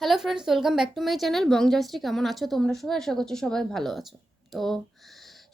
Hello friends welcome back to my channel বংজয়শ্রী কেমন আছো তোমরা সবাই? আশা করছি সবাই ভালো আছো। তো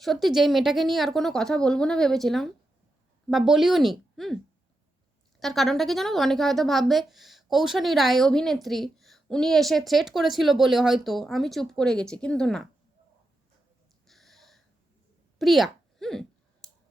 সত্যি যেই মেয়েটাকে নিয়ে আর কোনো কথা বলব না ভেবেছিলাম, বা বলিও নি, হুম? তার কারণটা কি জানো? অনেকে হয়তো ভাববে, কৌশানী রায়, অভিনেত্রী, উনি এসে থ্রেট করেছিল বলে হয়তো, আমি চুপ করে গেছি, কিন্তু না। প্রিয়া, হুম?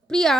প্রিয়া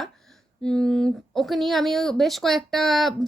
ওকে নিয়ে আমি বেশ কয়েকটা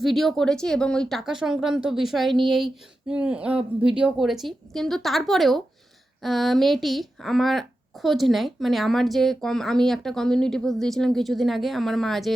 ভিডিও করেছি এবং ওই টাকা সংক্রান্ত বিষয় নিয়েই ভিডিও করেছি। কিন্তু তারপরেও মেয়েটি আমার খোঁজ নেয়। মানে আমার যে কম, আমি একটা কমিউনিটি পোস্ট দিয়েছিলাম কিছুদিন আগে, আমার মা যে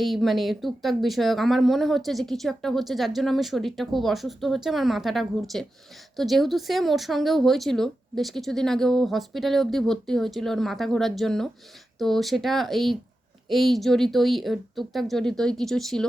এই মানে টুকটাক বিষয়ক, আমার মনে হচ্ছে যে কিছু একটা হচ্ছে, যার জন্য আমার শরীরটা খুব অসুস্থ হচ্ছে, আমার মাথাটা ঘুরছে। তো যেহেতু সেম ওর সঙ্গেও হয়েছিল, বেশ কিছুদিন আগে ও হসপিটালে অবধি ভর্তি হয়েছিল ওর মাথা ঘোরার জন্য, তো সেটা এই এই জড়িতই টুকটাক জড়িতই কিছু ছিল।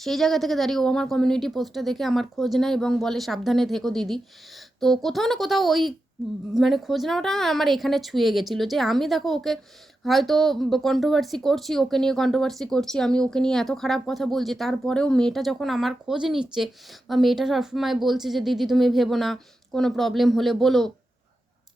সেই জায়গা থেকে দাঁড়িয়ে ও আমার কমিউনিটি পোস্টটা দেখে আমার খোঁজ নেয় এবং বলে, সাবধানে থেকো দিদি। তো কোথাও না কোথাও ওই মানে খোঁজ নেওয়াটা আমার এখানে ছুঁয়ে গেছিল যে, আমি দেখো ওকে হয়তো কন্ট্রোভার্সি করছি, ওকে নিয়ে কন্ট্রোভার্সি করছি, আমি ওকে নিয়ে এত খারাপ কথা বলছি। তারপরেও মেয়েটা যখন আমার খোঁজ নিচ্ছে বা মেয়েটা সবসময় বলছে যে, দিদি, তুমি ভেবো না, কোনো প্রবলেম হলে বলো।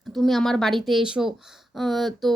তুমি আমার বাড়িতে এসো। তো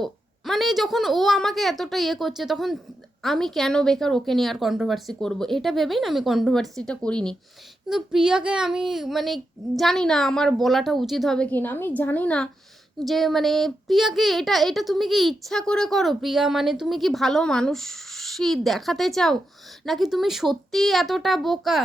মানে যখন ও আমাকে এতটা ইয়ে করছে, তখন আমি কেন বেকার ওকে নিয়ে আর কন্ট্রোভার্সি করব? এটা ভেবেই না আমি কন্ট্রোভার্সিটা করিনি। কিন্তু প্রিয়াকে আমি মানে জানি না আমার বলাটা উচিত হবে কি না আমি জানি না যে মানে প্রিয়াকে এটা এটা তুমি কি ইচ্ছা করে করো? প্রিয়া মানে তুমি কি ভালো মানুষই দেখাতে চাও? নাকি তুমি সত্যিই এতটা বোকা?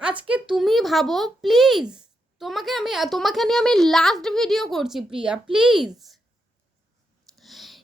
আজকে তুমি ভাবো প্লিজ তোমাকে আমি, তোমাকে নিয়ে আমি লাস্ট ভিডিও করছি, প্রিয়া প্লিজ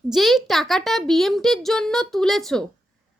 যেই টাকাটা বিএমটির জন্য তুলেছো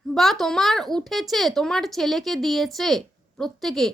বা তোমার উঠেছে, তোমার ছেলেকে দিয়েছে প্রত্যেকে,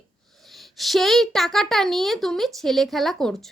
সেই টাকাটা নিয়ে তুমি ছেলে খেলা করছ।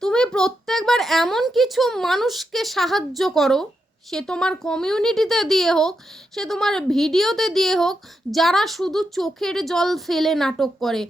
তুমি প্রত্যেকবার এমন কিছু মানুষকে সাহায্য করো, সে তোমার কমিউনিটিতে দিয়ে হোক, সে তোমার ভিডিওতে দিয়ে হোক, যারা শুধু চোখের জল ফেলে নাটক করে।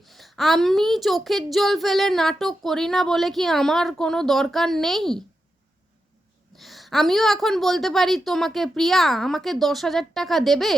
আমি চোখের জল ফেলে নাটক করি না বলে কি আমার কোনো দরকার নেই? আমিও এখন বলতে পারি তোমাকে, প্রিয়া, আমাকে দশ হাজার টাকা দেবে।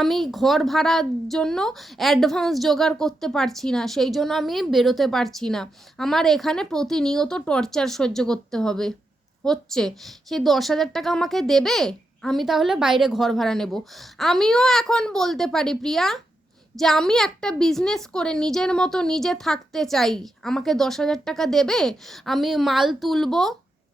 আমি ঘর ভাড়ার জন্য অ্যাডভান্স জোগাড় করতে পারছি না, সেই জন্য আমি বেরোতে পারছি না। আমার এখানে প্রতিনিয়ত টর্চার সহ্য করতে হবে। হচ্ছে সেই দশ হাজার টাকা আমাকে দেবে? আমি তাহলে বাইরে ঘর ভাড়া নেব। আমিও এখন বলতে পারি, প্রিয়া, যে আমি একটা বিজনেস করে নিজের মতো নিজে থাকতে চাই। আমাকে দশ হাজার টাকা দেবে, আমি মাল তুলব,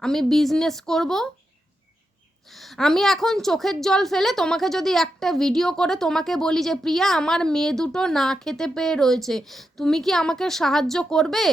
আমি বিজনেস করব আমি এখন চোখের জল ফেলে তোমাকে যদি একটা ভিডিও করে, তোমাকে বলি যে, প্রিয়া, আমার মেয়ে দুটো না খেতে পেয়ে রয়েছে, তুমি কি আমাকে সাহায্য করবে?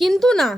কিন্তু না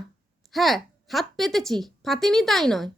হ্যাঁ হাত পেতেছি পাতিনি তাই নয়।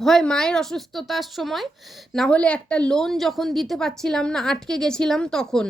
হয় মায়ের অসুস্থতার সময়, না হলে একটা লোন যখন দিতে পারছিলাম না, আটকে গেছিলাম তখন।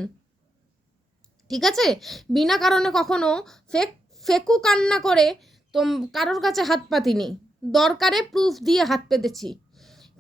ঠিক আছে? বিনা কারণে কখনো ফেক, ফেকু কান্না করে তোম, কারোর কাছে হাত পাতিনি। দরকারে প্রুফ দিয়ে হাত পেতেছি।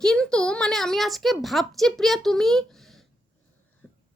কিন্তু মানে আমি আজকে ভাবছি, প্রিয়া, তুমি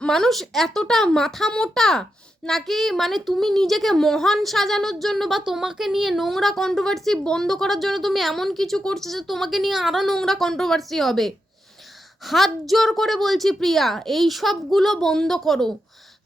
মানুষ এতটা মাথা মোটা নাকি মানে তুমি নিজেকে মহান সাজানোর জন্য বা তোমাকে নিয়ে নোংরা কন্ট্রোভার্সি বন্ধ করার জন্য তুমি এমন কিছু করছ যে তোমাকে নিয়ে আরও নোংরা কন্ট্রোভার্সি হবে? হাত জোর করে বলছি, প্রিয়া, এই সবগুলো বন্ধ করো।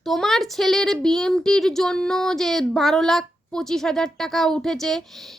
তোমার ছেলের বিএমটির জন্য যে বারো লাখ পঁচিশ হাজার টাকা উঠেছে,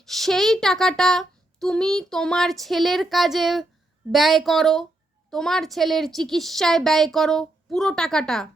সেই টাকাটা তুমি তোমার ছেলের কাজে ব্যয় করো, তোমার ছেলের চিকিৎসায় ব্যয় করো পুরো টাকাটা।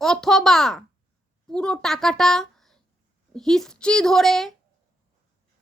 অথবা পুরো টাকাটা হিস্ট্রি ধরে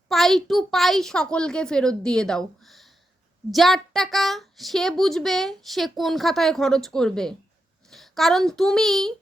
পাই টু পাই সকলকে ফেরত দিয়ে দাও। যার টাকা সে বুঝবে সে কোন খাতায় খরচ করবে। কারণ তুমি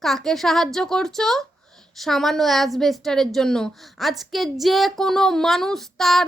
কাকে সাহায্য করছ? সামান্য অ্যাসবেস্টারের জন্য। আজকে যে কোনো মানুষ তার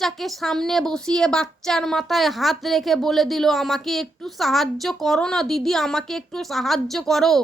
বাচ্চাকে সামনে বসিয়ে বাচ্চার মাথায় হাত রেখে বলে দিল, আমাকে একটু সাহায্য করো না, দিদি, আমাকে একটু সাহায্য করো।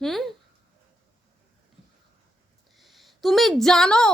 হুম? তুমি জানো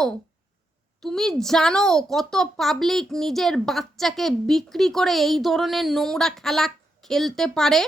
তুমি জানো কত পাবলিক নিজের বাচ্চাকে বিক্রি করে এই ধরনের নোংরা খেলা খেলতে পারে?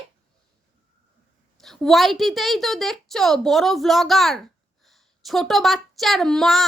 ওয়াইটিতেই তো দেখছ, বড় ভ্লগার ছোট বাচ্চার মা।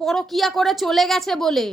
পরকিয়া করে চলে গেছে বলে।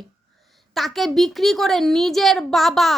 তাকে বিক্রি করে নিজের বাবা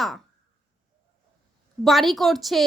বাড়ি করছে,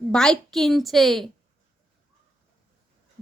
বাইক কিনছে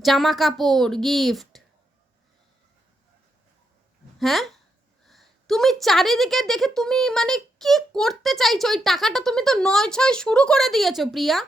জামা কাপড় গিফট হ্যাঁ? তুমি চারিদিকে দেখে তুমি মানে কি করতে চাইছো? ওই টাকাটা তুমি তো নয় ছয় শুরু করে দিয়েছ, প্রিয়া।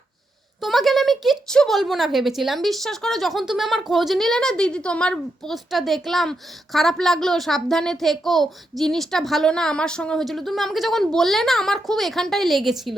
তোমাকে আমি কিচ্ছু বলব না ভেবেছিলাম। বিশ্বাস করো, যখন তুমি আমার খোঁজ নিলে না দিদি, তোমার পোস্টটা দেখলাম, খারাপ লাগল, সাবধানে থেকো, জিনিসটা ভালো না আমার সঙ্গে হয়েছিল। তুমি আমাকে যখন বললে না, আমার খুব এখানটাই লেগেছিল।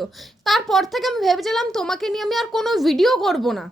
তারপর থেকে আমি ভেবেছিলাম তোমাকে নিয়ে আমি আর কোনো ভিডিও করব না।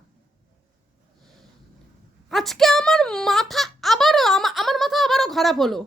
আজকে আমার মাথা আবারও আমার মাথা আবারও খারাপ হলো।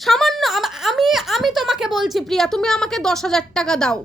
সামান্য আমি আমি তোমাকে বলছি, প্রিয়া, তুমি আমাকে দশ হাজার টাকা দাও।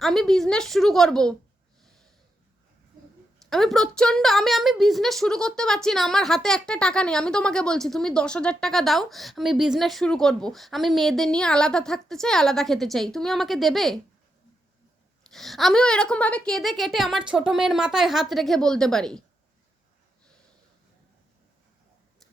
আমি বিজনেস শুরু করব। আমি প্রচণ্ড, আমি আমি বিজনেস শুরু করতে পারছি না। আমার হাতে একটা টাকা নেই। আমি তোমাকে বলছি, তুমি দশ হাজার টাকা দাও, আমি বিজনেস শুরু করব। আমি মেয়েদের নিয়ে আলাদা থাকতে চাই, আলাদা খেতে চাই। তুমি আমাকে দেবে? আমিও এরকমভাবে কেঁদে কেটে আমার ছোট মেয়ের মাথায় হাত রেখে বলতে পারি।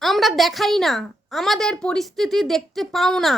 আমরা দেখাই না। আমাদের পরিস্থিতি দেখতে পাও না।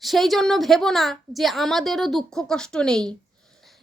সেই জন্য ভেবো না যে আমাদেরও দুঃখ কষ্ট নেই।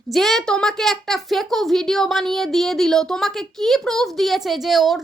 যে তোমাকে একটা ফেকো ভিডিও বানিয়ে দিয়ে দিল, তোমাকে কি প্রুফ দিয়েছে যে ওর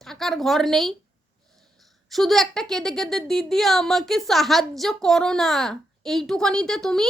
থাকার ঘর নেই? শুধু একটা কেঁদে কেঁদে, দিদি, আমাকে সাহায্য করো না। এইটুখানিতে তুমি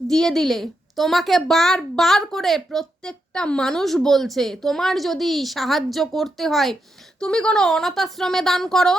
দিয়ে দিলে। তোমাকে বারবার করে প্রত্যেকটা মানুষ বলছে, তোমার যদি সাহায্য করতে হয়, তুমি কোনো অনাথ আশ্রমে দান করো?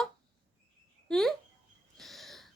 হুম?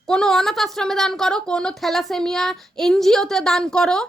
কোনো অনাথ আশ্রমে দান করো, কোনো থ্যালাসেমিয়া, এনজিওতে দান করো?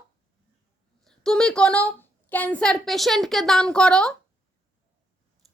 তুমি কোনো ক্যান্সার পেশেন্টকে দান করো?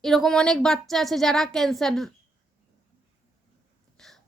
এরকম অনেক বাচ্চা আছে যারা ক্যান্সার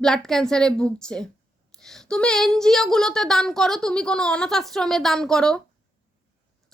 ব্লাড ক্যান্সারে ভুগছে। তুমি এনজিওগুলোতে দান করো, তুমি কোনো অনাথ আশ্রমে দান করো,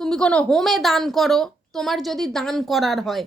তুমি কোনো হোমে দান করো, তোমার যদি দান করার হয়,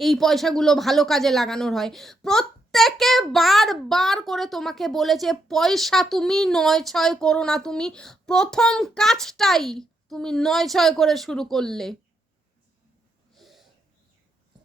এই পয়সাগুলো ভালো কাজে লাগানোর হয়। প্রত্যেকে বারবার করে তোমাকে বলেছে, পয়সা তুমি নয় ছয় করো না, তুমি প্রথম কাজটাই তুমি নয় ছয় করে শুরু করলে।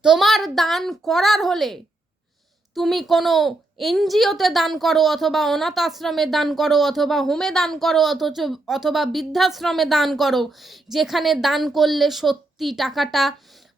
তোমার দান করার হলে তুমি কোনো এনজিওতে দান করো অথবা অনাথ আশ্রমে দান করো অথবা হোমে দান করো অথচ অথবা বৃদ্ধাশ্রমে দান করো, যেখানে দান করলে সত্যি টাকাটা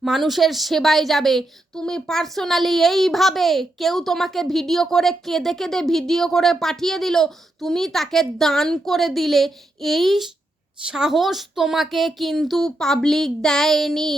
মানুষের সেবায় যাবে। তুমি পার্সোনালি এইভাবে কেউ তোমাকে ভিডিও করে কেঁদে কেঁদে ভিডিও করে পাঠিয়ে দিল, তুমি তাকে দান করে দিলে। এই সাহস তোমাকে কিন্তু পাবলিক দেয়নি।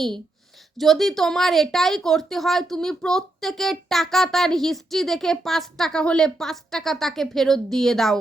যদি তোমার এটাই করতে হয়, তুমি প্রত্যেকের টাকা তার হিস্ট্রি দেখে পাঁচ টাকা হলে পাঁচ টাকা তাকে ফেরত দিয়ে দাও।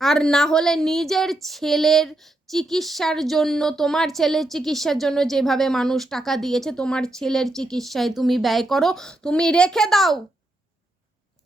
আর না হলে নিজের ছেলের চিকিৎসার জন্য, তোমার ছেলের চিকিৎসার জন্য যেভাবে মানুষ টাকা দিয়েছে, তোমার ছেলের চিকিৎসায় তুমি ব্যয় করো, তুমি রেখে দাও।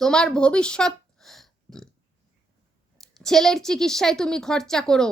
তোমার ভবিষ্যৎ ছেলের চিকিৎসায় তুমি খরচা করো।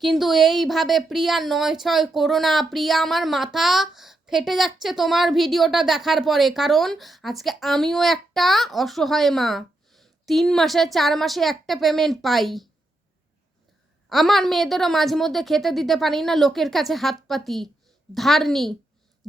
কিন্তু এইভাবে প্রিয়া নয় ছয় করো না। প্রিয়া, আমার মাথা ফেটে যাচ্ছে তোমার ভিডিওটা দেখার পরে। কারণ আজকে আমিও একটা অসহায় মা। তিন মাসে, চার মাসে একটা পেমেন্ট পাই। আমার মেয়েদেরও মাঝে মধ্যে খেতে দিতে পারি না, লোকের কাছে হাত পাতি। ধার নি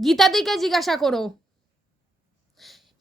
গীতাদিকে জিজ্ঞাসা করো।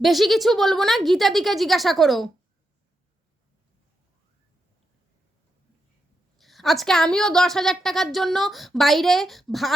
বেশি কিছু বলব না, গীতাদিকে জিজ্ঞাসা করো। আজকে আমিও দশ হাজার টাকার জন্য বাইরে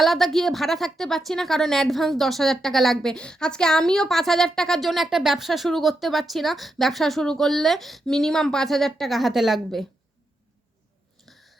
আলাদা গিয়ে ভাড়া থাকতে পারছি না, কারণ অ্যাডভান্স দশ হাজার টাকা লাগবে। আজকে আমিও পাঁচ হাজার টাকার জন্য একটা ব্যবসা শুরু করতে পারছি না। ব্যবসা শুরু করলে মিনিমাম পাঁচ হাজার টাকা হাতে লাগবে।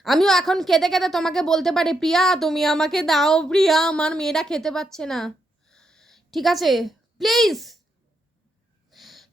আমিও এখন কেঁদে কেঁদে তোমাকে বলতে পারি, প্রিয়া, তুমি আমাকে দাও, প্রিয়া, আমার মেয়েরা খেতে পাচ্ছে না। ঠিক আছে? প্লিজ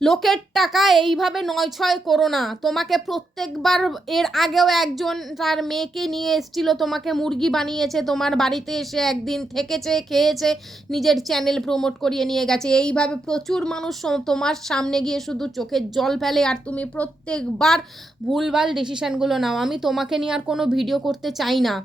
লোকের টাকা এইভাবে নয় ছয় করো না। তোমাকে প্রত্যেকবার এর আগেও একজন তার মেয়েকে নিয়ে এসেছিল, তোমাকে মুরগি বানিয়েছে, তোমার বাড়িতে এসে একদিন থেকেছে, খেয়েছে, নিজের চ্যানেল প্রমোট করিয়ে নিয়ে গেছে। এইভাবে প্রচুর মানুষ তোমার সামনে গিয়ে শুধু চোখের জল ফেলে আর তুমি প্রত্যেকবার ভুলভাল ডিসিশানগুলো নাও। আমি তোমাকে নিয়ে আর কোনো ভিডিও করতে চাই না।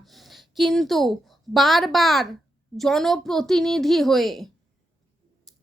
কিন্তু বারবার জনপ্রতিনিধি হয়ে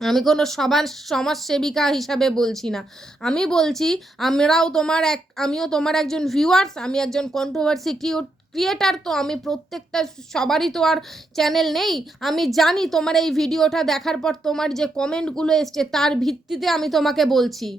আমি কোনো সবার সমাজসেবিকা হিসাবে বলছি না। আমি বলছি, আমরাও তোমার এক, আমিও তোমার একজন ভিউয়ার্স আমি একজন কন্ট্রোভার্সি ক্রিয়েট ক্রিয়েটার তো আমি প্রত্যেকটা সবারই তো আর চ্যানেল নেই। আমি জানি তোমার এই ভিডিওটা দেখার পর তোমার যে কমেন্টগুলো এসছে, তার ভিত্তিতে আমি তোমাকে বলছি।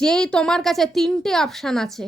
যেই তোমার কাছে তিনটে অপশান আছে,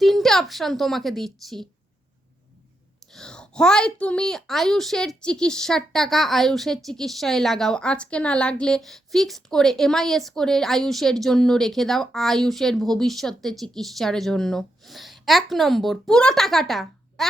তিনটে অপশান তোমাকে দিচ্ছি। হয় তুমি আয়ুষের চিকিৎসার টাকা আয়ুষের চিকিৎসায় লাগাও। আজকে না লাগলে ফিক্সড করে এমআইএস করে আয়ুষের জন্য রেখে দাও আয়ুষের ভবিষ্যতে চিকিৎসার জন্য। এক নম্বর, পুরো টাকাটা,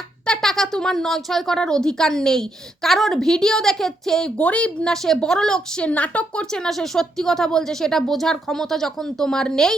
একটা টাকা তোমার নয় ছয় করার অধিকার নেই। কারোর ভিডিও দেখেছে গরিব না, সে বড়লোক সে নাটক করছে না, সে সত্যি কথা বলছে, সেটা বোঝার ক্ষমতা যখন তোমার নেই,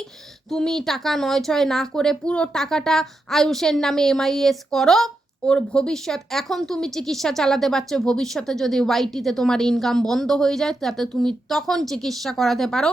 তুমি টাকা নয় ছয় না করে পুরো টাকাটা আয়ুষের নামে এমআইএস করো। ওর ভবিষ্যৎ, এখন তুমি চিকিৎসা চালাতে পারছ, ভবিষ্যতে যদি ওয়াইটিতে তোমার ইনকাম বন্ধ হয়ে যায়, তাতে তুমি তখন চিকিৎসা করাতে পারো।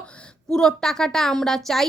পুরো টাকাটা আমরা চাই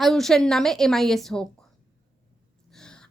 আয়ুষের নামে এমআইএস হোক।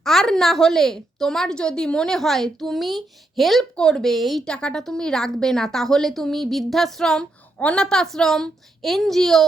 আর না হলে তোমার যদি মনে হয় তুমি হেল্প করবে, এই টাকাটা তুমি রাখবে না, তাহলে তুমি বৃদ্ধাশ্রম অনাথ আশ্রম এনজিও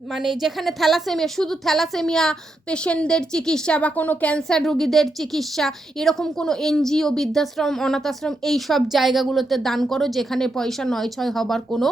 মানে যেখানে থ্যালাসেমিয়া শুধু থ্যালাসেমিয়া পেশেন্টদের চিকিৎসা বা কোনো ক্যান্সার রোগীদের চিকিৎসা এরকম কোনো এনজিও বৃদ্ধাশ্রম অনাথাশ্রম এই সব জায়গাগুলোতে দান করো যেখানে পয়সা নয় ছয় হবার কোনো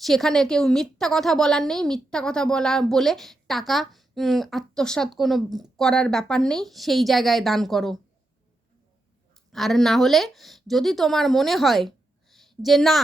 সেখানে কেউ মিথ্যা কথা বলার নেই মিথ্যা কথা বলা বলে টাকা উম, আত্মসাৎ কোনো করার ব্যাপার নেই সেই জায়গায় দান করো। আর না হলে যদি তোমার মনে হয় যে না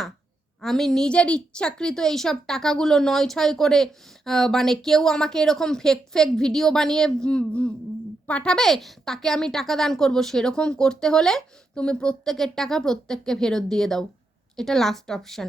আমি নিজের ইচ্ছাকৃত এইসব টাকাগুলো নয় ছয় করে মানে কেউ আমাকে এরকম ফেক ফেক ভিডিও বানিয়ে পাঠাবে, তাকে আমি টাকা দান করব। সেরকম করতে হলে তুমি প্রত্যেকের টাকা প্রত্যেককে ফেরত দিয়ে দাও। এটা লাস্ট অপশান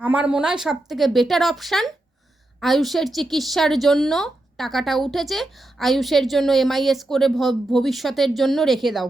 আমার মনে হয় সব থেকে বেটার অপশান আয়ুষের চিকিৎসার জন্য টাকাটা উঠেছে। আয়ুষের জন্য এমআইএস করে ভবিষ্যতের জন্য রেখে দাও।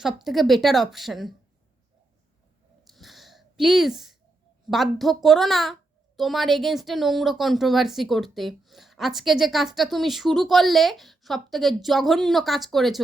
সব থেকে বেটার অপশান প্লিজ বাধ্য করো না তোমার এগেনস্টে নোংরা কন্ট্রোভার্সি করতে। আজকে যে কাজটা তুমি শুরু করলে সব থেকে জঘন্য কাজ করেছ।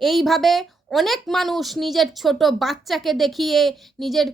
এইভাবে অনেক মানুষ নিজের ছোট বাচ্চাকে দেখিয়ে নিজের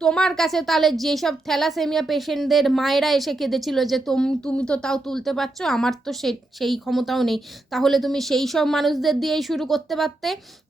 তোমার কাছে তাহলে যেসব থ্যালাসেমিয়া পেশেন্টদের মায়েরা এসে কেঁদেছিল যে তোম, তুমি তো তাও তুলতে পারছ, আমার তো সে, সেই ক্ষমতাও নেই। তাহলে তুমি সেই সব মানুষদের দিয়েই শুরু করতে পারতে,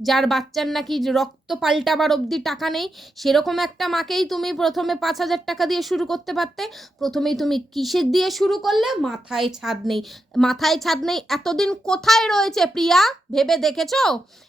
যার বাচ্চার নাকি রক্ত পাল্টাবার অবধি টাকা নেই, সেরকম একটা মাকেই তুমি প্রথমে পাঁচ হাজার টাকা দিয়ে শুরু করতে পারতে। প্রথমেই তুমি কিসের দিয়ে শুরু করলে? মাথায় ছাদ নেই। মাথায় ছাদ নেই, এতদিন কোথায় রয়েছে প্রিয়া? ভেবে দেখেছ?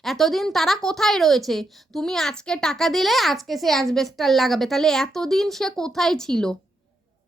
এতদিন তারা কোথায় রয়েছে? তুমি আজকে টাকা দিলে, আজকে সে অ্যাসবেস্টার লাগাবে। তাহলে এতদিন সে কোথায় ছিল?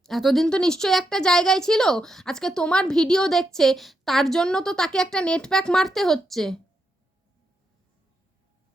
এতদিন তো নিশ্চয়ই একটা জায়গায় ছিল। আজকে তোমার ভিডিও দেখছে, তার জন্য তো তাকে একটা নেটপ্যাক মারতে হচ্ছে।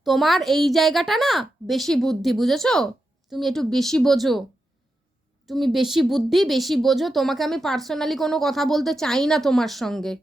তোমার এই জায়গাটা না বেশি বুদ্ধি, বুঝেছ? তুমি একটু বেশি বোঝো। তুমি বেশি বুদ্ধি, বেশি বোঝো। তোমাকে আমি পার্সোনালি কোনো কথা বলতে চাই না তোমার সঙ্গে।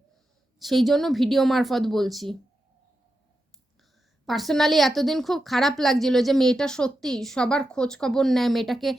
সেই জন্য ভিডিও মারফত বলছি। পার্সোনালি এতদিন খুব খারাপ লাগছিল যে মেয়েটা সত্যি সবার খোঁজ খবর নেয়, মেয়েটাকে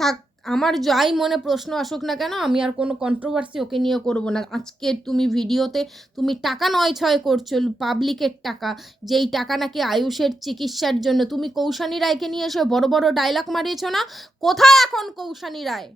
থাক। আমার যাই মনে প্রশ্ন আসুক না কেন, আমি আর কোনো কন্ট্রোভার্সি ওকে নিয়ে করব না। আজকে তুমি ভিডিওতে তুমি টাকা নয় ছয় করছ পাবলিকের টাকা। যেই টাকা নাকি আয়ুষের চিকিৎসার জন্য। তুমি কৌশানী রায়কে নিয়ে এসে বড় বড় ডায়লগ মারিয়েছো না? কোথায় এখন কৌশানী রায়?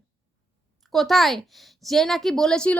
কোথায়? যে নাকি বলেছিল,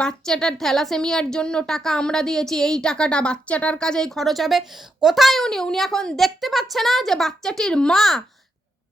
বাচ্চাটার থ্যালাসেমিয়ার জন্য টাকা আমরা দিয়েছি, এই টাকাটা বাচ্চাটার কাজেই খরচ হবে। কোথায় উনি? উনি এখন দেখতে পাচ্ছে না যে বাচ্চাটির মা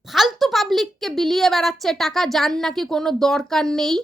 ফালতু পাবলিককে বিলিয়ে বেড়াচ্ছে টাকা, যার নাকি কোনো দরকার নেই।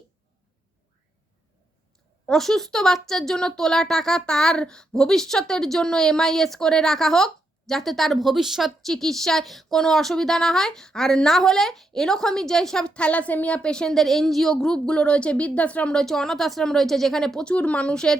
অসুস্থ বাচ্চার জন্য তোলা টাকা, তার ভবিষ্যতের জন্য এমআইএস করে রাখা হোক। যাতে তার ভবিষ্যৎ চিকিৎসায় কোনো অসুবিধা না হয়। আর না হলে এরকমই যেসব থ্যালাসেমিয়া পেশেন্টদের এনজিও গ্রুপগুলো রয়েছে, বৃদ্ধাশ্রম রয়েছে অনাথ আশ্রম রয়েছে, যেখানে প্রচুর মানুষের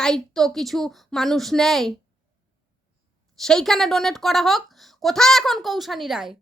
দায়িত্ব কিছু মানুষ নেয়। সেইখানে ডোনেট করা হোক। কোথায় এখন কৌশানী রায়?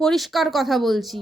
পরিষ্কার কথা বলছি।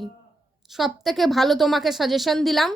সব থেকে ভালো তোমাকে সাজেশন দিলাম,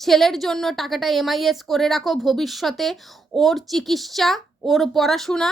ছেলের জন্য টাকাটা এমআইএস করে রাখো। ভবিষ্যতে ওর চিকিৎসা ওর পড়াশোনা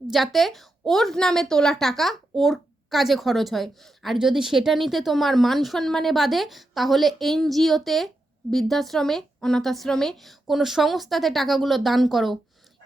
যাতে ওর নামে তোলা টাকা ওর কাজে খরচ হয়। আর যদি সেটা নিতে তোমার মান সম্মানে বাঁধে, তাহলে এনজিওতে, বৃদ্ধাশ্রমে, অনাথাশ্রমে কোনো সংস্থাতে টাকাগুলো দান করো।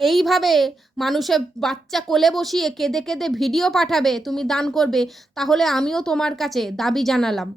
এইভাবে মানুষের বাচ্চা কোলে বসিয়ে কেঁদে কেঁদে ভিডিও পাঠাবে, তুমি দান করবে, তাহলে আমিও তোমার কাছে দাবি জানালাম।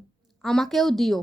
আমাকেও দিও।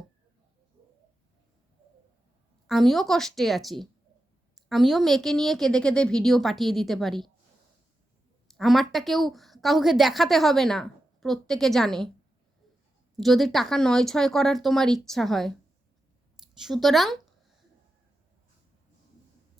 আমিও কষ্টে আছি। আমিও মেয়েকে নিয়ে কেঁদে কেঁদে ভিডিও পাঠিয়ে দিতে পারি। আমারটা কেউ কাউকে দেখাতে হবে না, প্রত্যেকে জানে। যদি টাকা নয় ছয় করার তোমার ইচ্ছা হয়। সুতরাং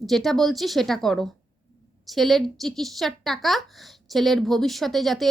যেটা বলছি সেটা করো। ছেলের চিকিৎসার টাকা, ছেলের ভবিষ্যতে যাতে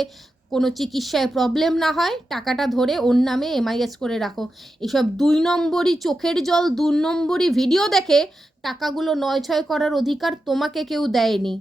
কোনো চিকিৎসায় প্রবলেম না হয়, টাকাটা ধরে ওর নামে এমআইএস করে রাখো। এসব দুই নম্বরই চোখের জল দুই নম্বরই ভিডিও দেখে টাকাগুলো নয় ছয় করার অধিকার তোমাকে কেউ দেয়নি।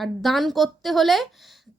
আর দান করতে হলে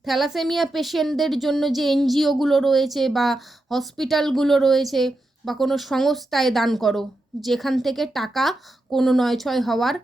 থ্যালাসেমিয়া পেশেন্টদের জন্য যে এনজিওগুলো রয়েছে বা হসপিটালগুলো রয়েছে বা কোনো সংস্থায় দান করো, যেখান থেকে টাকা কোনো নয় ছয় হওয়ার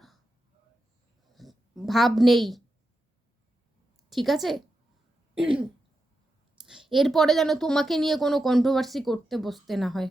ভাব নেই। ঠিক আছে? এরপরে যেন তোমাকে নিয়ে কোনো কন্ট্রোভার্সি করতে বসতে না হয়।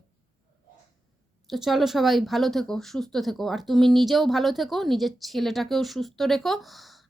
তো চলো সবাই ভালো থেকো, সুস্থ থেকো। আর তুমি নিজেও ভালো থেকো, নিজের ছেলেটাকেও সুস্থ রেখো।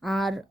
আর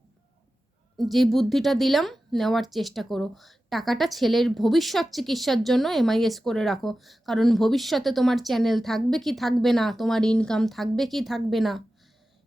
যে বুদ্ধিটা দিলাম, নেওয়ার চেষ্টা করো। টাকাটা ছেলের ভবিষ্যৎ চিকিৎসার জন্য এমআইএস করে রাখো। কারণ ভবিষ্যতে তোমার চ্যানেল থাকবে কি থাকবে না, তোমার ইনকাম থাকবে কি থাকবে না,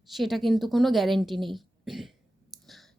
সেটা কিন্তু কোনো গ্যারেন্টি নেই।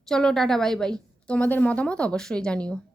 চলো টাটা বাই বাই তোমাদের মতামত অবশ্যই জানিও।